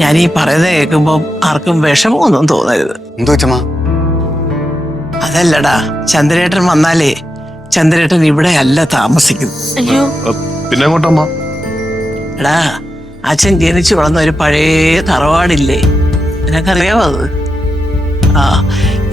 ഞാൻ ഈ പറയുന്നത് കേൾക്കുമ്പോ ആർക്കും വിഷമമൊന്നും തോന്നരുത്. എന്തോ അതല്ലടാ ചന്ദ്രേട്ടൻ വന്നാലേ ചന്ദ്രേട്ടൻ ഇവിടെ അല്ല താമസിക്കുന്നത്. അയ്യോ. പിന്നെ എങ്ങോട്ടമ്മ? എടാ അച്ഛൻ ജനിച്ചു വളർന്ന ഒരു പഴയ തറവാടില്ലേ? നിനക്കറിയാമോ അത്? ആ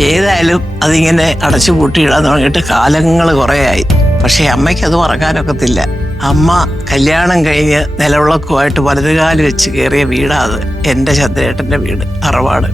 ഏതായാലും അതിങ്ങനെ അടച്ചു പൂട്ടിയിടാൻ തുടങ്ങിയിട്ട് കാലങ്ങൾ കുറേ ആയി പക്ഷേ അമ്മയ്ക്ക് അത് മറക്കാനൊക്കത്തില്ല. അമ്മ കല്യാണം കഴിഞ്ഞ് നിലവിളക്കുമായിട്ട് വലതുകാൽ വെച്ച് കയറിയ വീടാത് എന്റെ ചന്ദ്രേട്ടന്റെ വീട് അറവാട്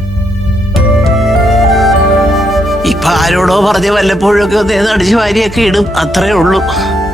ഇപ്പം ആരോടോ പറഞ്ഞ് വല്ലപ്പോഴൊക്കെ ഒന്ന് അടിച്ചു വാരിയൊക്കെ ഇടും അത്രേ ഉള്ളൂ.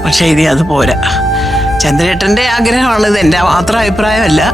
പക്ഷേ ഇനി അത് പോരാ. ചന്ദ്രേട്ടന്റെ ആഗ്രഹമാണ് ഇത് എന്റെ മാത്രം അഭിപ്രായമല്ല.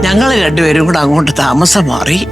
ഞങ്ങൾ രണ്ടുപേരും കൂടെ അങ്ങോട്ട് താമസം മാറി.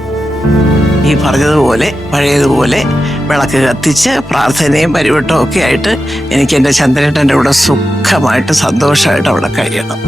ഈ പറഞ്ഞതുപോലെ പഴയതുപോലെ വിളക്ക് കത്തിച്ച് പ്രാർത്ഥനയും പരിവട്ടവും ഒക്കെ ആയിട്ട് എനിക്ക് എന്റെ ചന്ദ്രേട്ടന്റെ കൂടെ സുഖമായിട്ട് സന്തോഷമായിട്ട് അവിടെ കഴിയണം.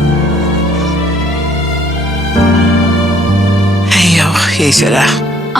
അയ്യോ ഈശ്വര.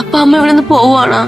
അപ്പ അമ്മ ഇവിടെ നിന്ന് പോവാണോ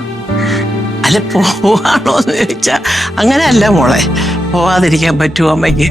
അല്ല പോവാണോ എന്ന് ചോദിച്ചാ അങ്ങനെയല്ല മോളെ. പോവാതിരിക്കാൻ പറ്റുമോ അമ്മയ്ക്ക്?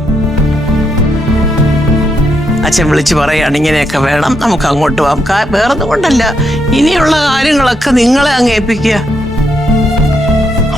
അച്ഛൻ വിളിച്ച് പറയാണ് ഇങ്ങനെയൊക്കെ വേണം നമുക്ക് അങ്ങോട്ട് പോവാം വേറെ കൊണ്ടല്ല. ഇനിയുള്ള കാര്യങ്ങളൊക്കെ നിങ്ങളെ അങ്ങ് ഏൽപ്പിക്കുക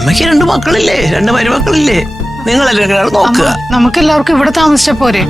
അമ്മയ്ക്ക് രണ്ട് മക്കളില്ലേ? രണ്ട് മരുമക്കളില്ലേ? നിങ്ങളല്ലേ നോക്ക നോക്കുക. നമുക്ക് എല്ലാവർക്കും ഇവിടെ താമസിച്ച പോരെ?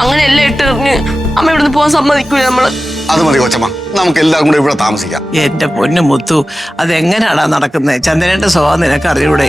അങ്ങനെയല്ല ഇട്ട് അമ്മ ഇവിടുന്ന് പോവാൻ സമ്മതിക്കൂല നമ്മൾ? അത് മതി കൊച്ചമ്മ. നമുക്ക് എല്ലാവരും കൂടെ ഇവിടെ താമസിക്കാം. എന്റെ പൊന്നു മുത്തു അതെങ്ങനെയാടാ നടക്കുന്നത് ചന്ദ്രേട്ട സ്വഭാവം നിനക്ക് അറിയൂടെ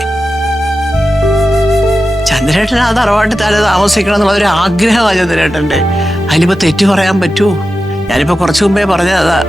ചന്ദ്രേട്ടൻ ആ തറവാട്ടിൽ തല താമസിക്കണം എന്നുള്ള ഒരു ആഗ്രഹമാണ് ചന്ദ്രേട്ടന്റെ അതിലിപ്പോ തെറ്റു പറയാൻ പറ്റുമോ ഞാനിപ്പോ കുറച്ചു മുമ്പേ പറഞ്ഞതാ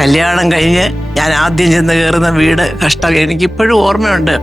കല്യാണം കഴിഞ്ഞ് ഞാൻ ആദ്യം ചെന്ന് കയറുന്ന വീട് കഷ്ടം. എനിക്കിപ്പോഴും ഓർമ്മയുണ്ട്.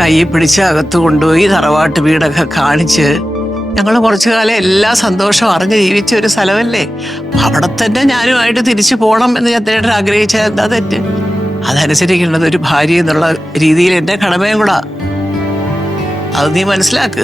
കൈ പിടിച്ച് അകത്ത് കൊണ്ടുപോയി തറവാട്ട് വീടൊക്കെ കാണിച്ച് ഞങ്ങൾ കുറച്ചു കാലം എല്ലാ സന്തോഷവും അറിഞ്ഞ് ജീവിച്ച ഒരു സ്ഥലമല്ലേ? അവിടെ തന്നെ ഞാനുമായിട്ട് തിരിച്ചു പോകണം എന്ന് ചന്ദ്രേട്ടൻ ആഗ്രഹിച്ച എന്താ തെറ്റ്? അതനുസരിക്കേണ്ടത് ഒരു ഭാര്യ എന്നുള്ള രീതിയിൽ എന്റെ കടമയും കൂടാ. അത് നീ മനസ്സിലാക്ക്.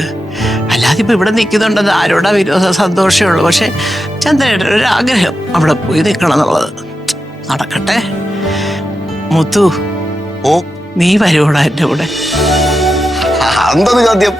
അല്ലാതെ ഇപ്പൊ ഇവിടെ നിൽക്കുന്നുണ്ടെന്ന് ആരോടാ വിനോദ സന്തോഷമേ ഉള്ളൂ പക്ഷെ ചന്ദ്രേട്ടൻ ഒരു ആഗ്രഹം. അവിടെ പോയി നിൽക്കണം എന്നുള്ളത്. നടക്കട്ടെ. മുത്തു ഓ. നീ വരൂടാ എന്റെ കൂടെ? എന്താണ് ചോദ്യം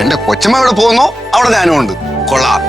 എന്റെ കൊച്ചമ്മ എവിടെ പോകുന്നോ അവിടെ ഞാനും ഉണ്ട്. കൊള്ളാം.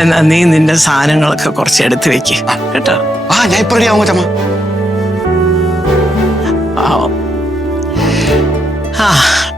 എന്നാ നീ നിന്റെ സാധനങ്ങളൊക്കെ കുറച്ച് എടുത്തു വെക്ക്. കേട്ടോ? ആ ഞാൻ ഇപ്പൊ കൊച്ചമ്മ. പാവം ആ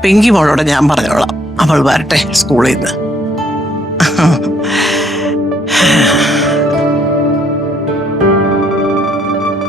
പിങ്കി മോളോട് ഞാൻ പറഞ്ഞോളാം. അവൾ വരട്ടെ സ്കൂളിൽ നിന്ന്.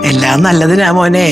എല്ലാം നല്ലതിനാ മോനെ.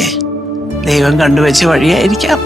ദൈവം കണ്ടുവച്ച വഴിയായിരിക്കാം.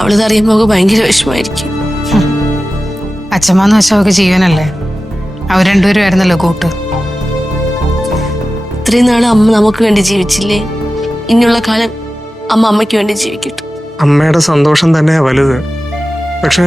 അവളിത് അറിയുമ്പോൾ അവൾക്ക് ഭയങ്കര വിഷമായിരിക്കും അച്ഛമ്മന്ന് വെച്ചാൽ അവർക്ക് ജീവനല്ലേ? അവർ രണ്ടുപേരും ആയിരുന്നല്ലോ കൂട്ട്. ഇത്രയും നാൾ അമ്മ നമുക്ക് വേണ്ടി ജീവിച്ചില്ലേ? ഇനിയുള്ള കാലം അമ്മ അമ്മയ്ക്ക് വേണ്ടി ജീവിക്കട്ടെ. അമ്മയുടെ സന്തോഷം തന്നെയാ വലുത്. പക്ഷെ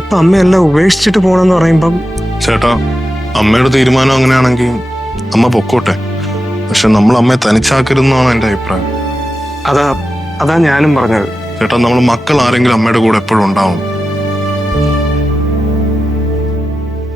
ഇപ്പൊ അമ്മയെല്ലാം ഉപേക്ഷിച്ചിട്ട് പോണെന്ന് പറയുമ്പം ചേട്ടാ അമ്മയുടെ തീരുമാനം അങ്ങനെയാണെങ്കിൽ അമ്മ പൊക്കോട്ടെ. പക്ഷെ നമ്മൾ അമ്മയെ തനിച്ചാക്കരുതെന്നാണ് എന്റെ അഭിപ്രായം. അതാ അതാ ഞാനും പറഞ്ഞത്. ചേട്ടാ നമ്മൾ മക്കൾ ആരെങ്കിലും അമ്മയുടെ കൂടെ എപ്പോഴും ഉണ്ടാവും.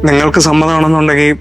നിങ്ങൾക്ക് സമ്മതമാണെന്നുണ്ടെങ്കിൽ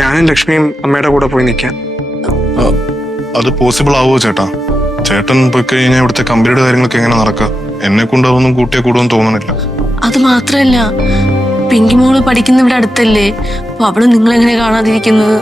ഞാനും ലക്ഷ്മിയും അമ്മയുടെ കൂടെ പോയി നിൽക്കാൻ അത് പോസിബിൾ ആവുമോ ചേട്ടാ? ചേട്ടൻ പോയി കഴിഞ്ഞാൽ ഇവിടുത്തെ കമ്പനിയുടെ കാര്യങ്ങളൊക്കെ എങ്ങനെ നടക്കുക? എന്നെ കൊണ്ട് അതൊന്നും കൂട്ടിയെ കൂടുമെന്ന് തോന്നണില്ല. അത് മാത്രല്ല പിങ്കി മോൾ പഠിക്കുന്ന ഇവിടെ അടുത്തല്ലേ? അപ്പൊ അവൾ നിങ്ങളെങ്ങനെ കാണാതിരിക്കുന്നത്?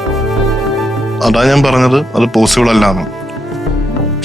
അതാ ഞാൻ പറഞ്ഞത്. അത് പോസിബിൾ അല്ലാന്ന്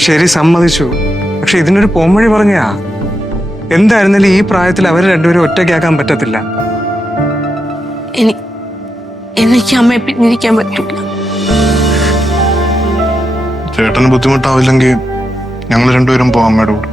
ശരി സമ്മതിച്ചു. പക്ഷെ ഇതിനൊരു പോംവഴി പറഞ്ഞാ? എന്തായിരുന്നാലും ഈ പ്രായത്തിൽ അവർ രണ്ടുപേരും ഒറ്റയ്ക്കാക്കാൻ പറ്റത്തില്ല. എനി എനിക്ക് അമ്മയെ പിന്നിരിക്കാൻ പറ്റില്ല ചേട്ടന് ബുദ്ധിമുട്ടാവില്ലെങ്കിൽ ഞങ്ങൾ രണ്ടുപേരും പോവാം അമ്മയുടെ കൂടെ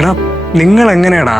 എടാ നിങ്ങൾ എങ്ങനെയാടാ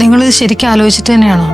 നിങ്ങളിത് ശരിക്കും ആലോചിച്ചിട്ട് തന്നെയാണോ?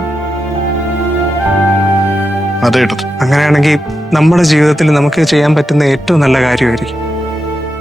അതെ അങ്ങനെയാണെങ്കിൽ നമ്മുടെ ജീവിതത്തിൽ നമുക്ക് ചെയ്യാൻ പറ്റുന്ന ഏറ്റവും നല്ല കാര്യമായിരിക്കും.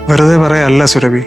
വെറുതെ പറയല്ല സുരഭി.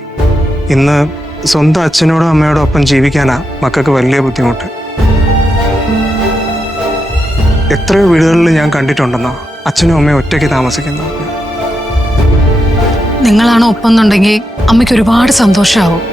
ഇന്ന് സ്വന്തം അച്ഛനോടും അമ്മയോടും ഒപ്പം ജീവിക്കാനാ മക്കൾക്ക് വലിയ ബുദ്ധിമുട്ട്. എത്രയോ വീടുകളിൽ ഞാൻ കണ്ടിട്ടുണ്ടെന്നോ? അച്ഛനും അമ്മയും ഒറ്റയ്ക്ക് താമസിക്കുന്നു. നിങ്ങളാണ് ഒപ്പം എന്നുണ്ടെങ്കിൽ അമ്മയ്ക്ക് ഒരുപാട് സന്തോഷമാവും.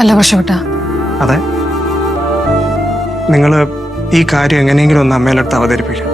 അല്ല പ്രശ്നപ്പെട്ട അതെ. നിങ്ങൾ ഈ കാര്യം എങ്ങനെയെങ്കിലും ഒന്ന് അമ്മയിലടുത്ത് അവതരിപ്പിക്കും.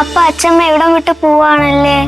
അപ്പൊ അച്ഛമ്മ എവിടെ വിട്ട് പോവാണല്ലേ?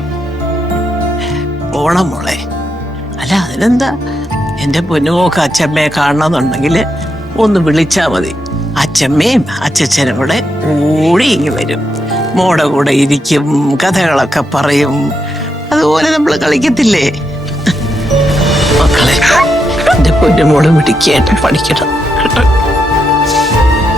പോണം മോളെ. അല്ല അതിനെന്താ? എന്റെ പൊന്നുമോക്ക് അച്ഛമ്മയെ കാണണമെന്നുണ്ടെങ്കിൽ ഒന്ന് വിളിച്ചാ മതി. അച്ഛമ്മയും അച്ഛച്ചനും കൂടെ കൂടി ഇങ്ങി വരും. മോടെ കൂടെ ഇരിക്കും കഥകളൊക്കെ പറയും. അതുപോലെ നമ്മൾ കളിക്കത്തില്ലേ? മക്കളെ എന്റെ പൊന്നുമോൾ മിടിക്കായിട്ട് പഠിക്കണം കേട്ടോ.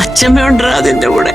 അച്ഛമ്മയുണ്ടോ അതിന്റെ കൂടെ?